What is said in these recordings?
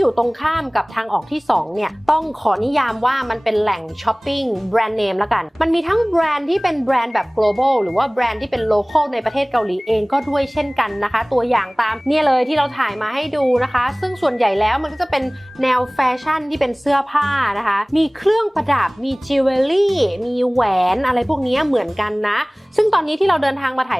อยู่ตรงข้ามกับทางออกที่ 2 เนี่ย ต้องขอนิยามว่ามันเป็นแหล่งช้อปปิ้งแบรนด์เนมละกัน มันมีทั้งแบรนด์ที่เป็นแบรนด์แบบ global หรือว่าแบรนด์ที่เป็น local ในประเทศเกาหลีเองก็ด้วยเช่นกันนะคะ ตัวอย่างตามเนี่ยเลยที่เราถ่ายมาให้ดูนะคะ ซึ่งส่วนใหญ่แล้วมันก็จะเป็นแนวแฟชั่นที่เป็นเสื้อผ้านะคะ มีเครื่องประดับ มีจิวเวลรี่ มีแหวนอะไรพวกนี้เหมือนกันนะ ซึ่งตอนนี้ที่เราเดินทางมาถ่า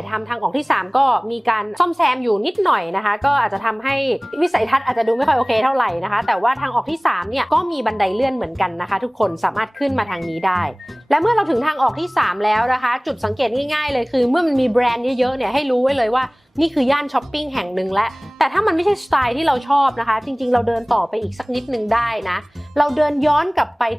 ยทำทางออกที่ 3 ก็มีการซ่อมแซมอยู่นิดหน่อยนะคะ ก็อาจจะทำให้วิสัยทัศน์อาจจะดูไม่ค่อยโอเคเท่าไหร่นะคะ แต่ว่าทางออกที่3เนี่ยก็มีบันไดเลื่อนเหมือนกันนะคะ ทุกคนสามารถขึ้นมาทางนี้ได้ และเมื่อเราถึงทางออกที่ 3 แล้วนะคะ จุดสังเกตง่ายๆเลยคือ เมื่อมันมีแบรนด์เยอะๆเนี่ยให้รู้ไว้เลยว่านี่คือย่านช้อปปิ้งแห่งหนึ่งและ แต่ถ้ามันไม่ใช่สไตล์ที่เราชอบนะคะ จริงๆ เราเดินต่อไปอีกสักนิดนึงได้นะ เราเดินย้อนกลับไป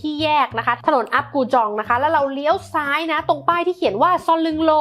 ที่แยกนะคะ ถนนอัพกูจองนะคะ แล้วเราเลี้ยวซ้ายนะ ตรงป้ายที่เขียนว่าซอนลึงโล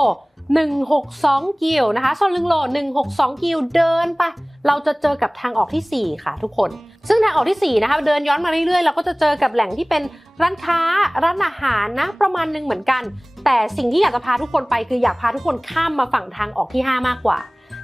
162 กิวนะคะ ซอนลึงโล 162 กิวเดินไป เราจะเจอกับทางออกทีสี่4 ค่ะทุกคน ซึ่งทางออกทีสี่ 4 นะคะ เดินย้อนมาเรื่อยๆ เราก็จะเจอกับแหล่งที่เป็นร้านค้า ร้านอาหารนะ ประมาณหนึงเหมือนกัน แต่สิ่งที่อยากจะพาทุกคนไปคืออยากพาทุกคนข้ามมาฝั่งทางออกที่ 5 มากกว่า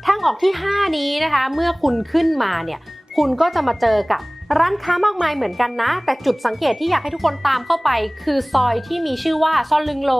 ทางออกที่ 5 นี้นะคะ เมื่อคุณขึ้นมาเนี่ย คุณก็จะมาเจอกับ ร้านค้ามากมายเหมือนกันนะ แต่จุดสังเกตที่อยากให้ทุกคนตามเข้าไป คือซอยที่มีชื่อว่าซอนลึงโล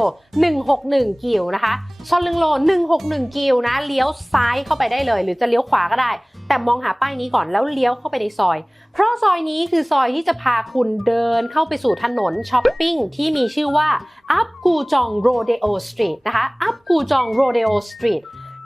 161 กิวนะคะซอนลึงโล 161 กิวนะเลี้ยวซ้ายเข้าไปได้เลย หรือจะเลี้ยวขวาก็ได้ แต่มองหาป้ายนี้ก่อนแล้วเลี้ยวเข้าไปในซอย เพราะซอยนี้คือซอยที่จะพาคุณเดินเข้าไปสู่ถนนช้อปปิ้งที่มีชื่อว่าอัพกูจองโรเดโอสตรีทนะคะอัพกูจองโรเดโอสตรีท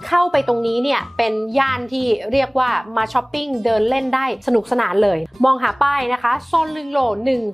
เข้าไปตรงนี้เนี่ยเป็นย่านที่เรียกว่ามาช้อปปิ้งเดินเล่นได้สนุกสนานเลย มองหาป้ายนะคะซอนลึงโล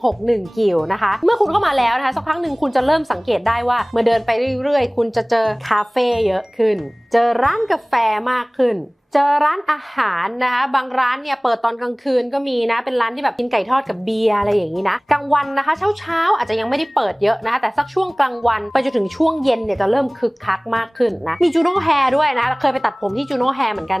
161 กิวนะคะ เมื่อคุณเข้ามาแล้วนะคะสักพักหนึ่งคุณจะเริ่มสังเกตได้ว่าเมื่อเดินไปเรื่อยๆ คุณจะเจอคาเฟ่เยอะขึ้น เจอร้านกาแฟมากขึ้น เจอร้านอาหารนะคะบางร้านเนี่ยเปิดตอนกลางคืนก็มีนะเป็นร้านที่แบบกินไก่ทอดกับเบียร์อะไรอย่างนี้นะกลางวันนะคะเช้าเช้าอาจจะยังไม่ได้เปิดเยอะนะคะแต่สักช่วงกลางวันไปจนถึงช่วงเย็นเนี่ยจะเริ่มคึกคักมากขึ้นนะมีจูโน่แฮร์ด้วยนะเคยไปตัดผมที่จูโน่แฮร์เหมือนกัน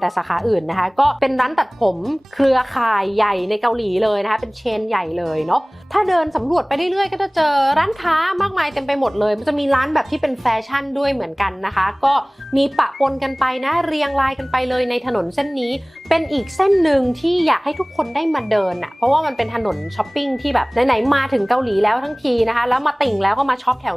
แต่สาขาอื่นนะคะ ก็เป็นร้านตัดผมเครือข่ายใหญ่ในเกาหลีเลยนะคะเป็นเชนใหญ่เลยเนาะถ้าเดินสำรวจไปเรื่อยๆก็จะเจอร้านค้ามากมายเต็มไปหมดเลย มันจะมีร้านแบบที่เป็นแฟชั่นด้วยเหมือนกันนะคะ ก็มีปะปนกันไปนะเรียงรายกันไปเลยในถนนเส้นนี้เป็นอีกเส้นหนึ่งที่อยากให้ทุกคนได้มาเดินอะเพราะว่ามันเป็นถนนช้อปปิ้งที่แบบไหนๆมาถึงเกาหลีแล้วทั้งทีนะคะ แล้วมาติ่งแล้วก็มาช็อปแถว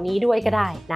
นี้ด้วยก็ได้นะ